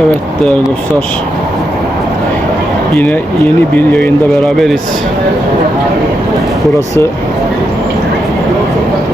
Evet değerli dostlar. Yine yeni bir yayında beraberiz. Burası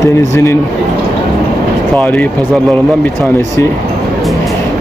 Denizli'nin tarihi pazarlarından bir tanesi.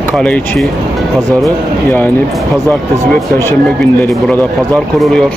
Kale içi pazarı yani pazartesi ve perşembe günleri burada pazar kuruluyor.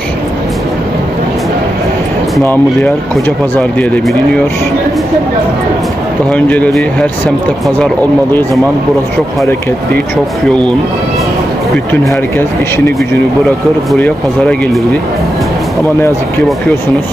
Namı diğer Koca Pazar diye de biliniyor. Daha önceleri her semtte pazar olmadığı zaman burası çok hareketli, çok yoğun. Bütün herkes işini gücünü bırakır buraya pazara gelirdi. Ama ne yazık ki bakıyorsunuz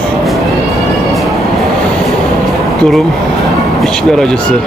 durum içler acısı.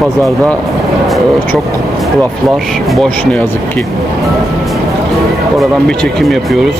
Pazarda e, çok raflar boş ne yazık ki. Oradan bir çekim yapıyoruz.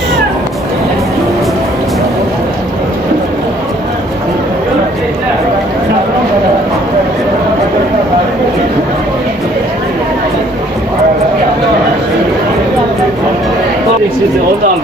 Sizi onu da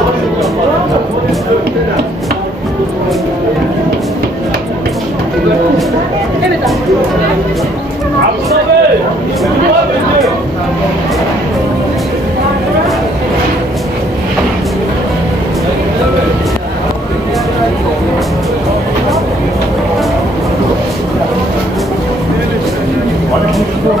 Hola.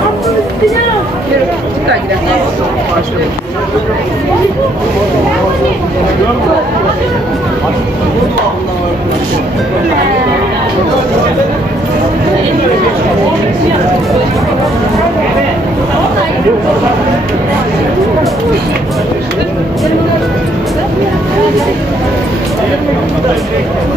Vamos, señor. Quiero que tú te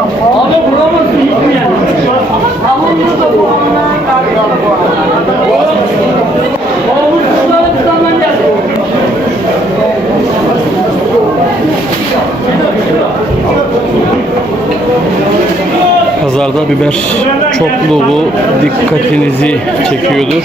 Abi bulamazsın gittim yani. Oğlum kızlarla kızlarla geldi. Pazarda biber çokluğu dikkatinizi çekiyordur.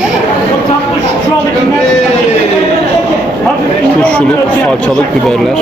Turşuluk, salçalık biberler.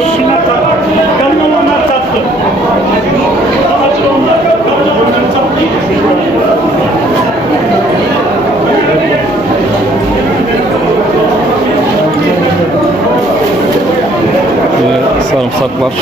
Sarımsaklar.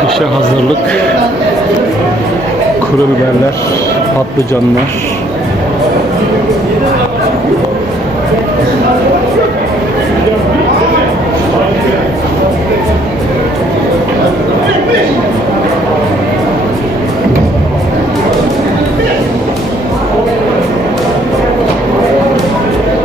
Kışa hazırlık. Kuru biberler, patlıcanlar.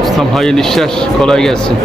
Ustam hayırlı işler, kolay gelsin.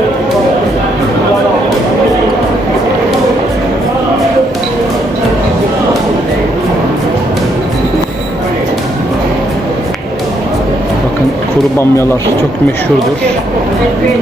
Kuru bamyalar çok meşhurdur.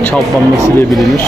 Çal bamyası diye bilinir.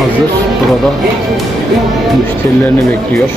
Hazır burada müşterilerini bekliyor.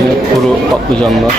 Yine kuru patlıcanlar.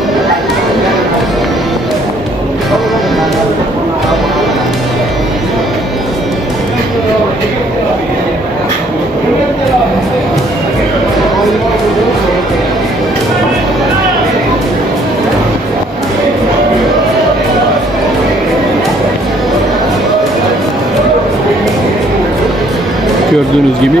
Gördüğünüz gibi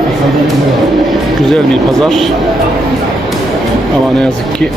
güzel bir pazar. Ama ne yazık ki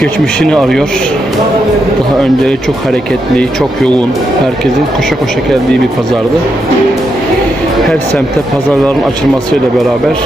geçmişini arıyor. Daha önce çok hareketli, çok yoğun, herkesin koşa koşa geldiği bir pazardı. Her semte pazarların açılmasıyla beraber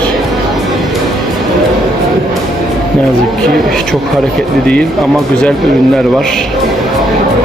ne yazık ki çok hareketli değil ama güzel ürünler var.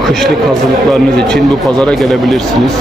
Kışlık hazırlıklarınız için bu pazara gelebilirsiniz.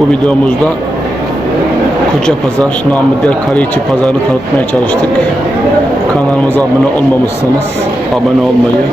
Bu videomuzda Koca Pazar, namı diğer Kaleiçi Pazarı'nı tanıtmaya çalıştık. Kanalımıza abone olmamışsanız abone olmayı,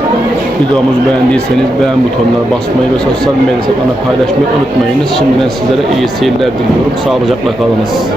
videomuzu beğendiyseniz beğen butonuna basmayı ve sosyal medya hesaplarına paylaşmayı unutmayınız. Şimdiden sizlere iyi seyirler diliyorum. Sağlıcakla kalınız.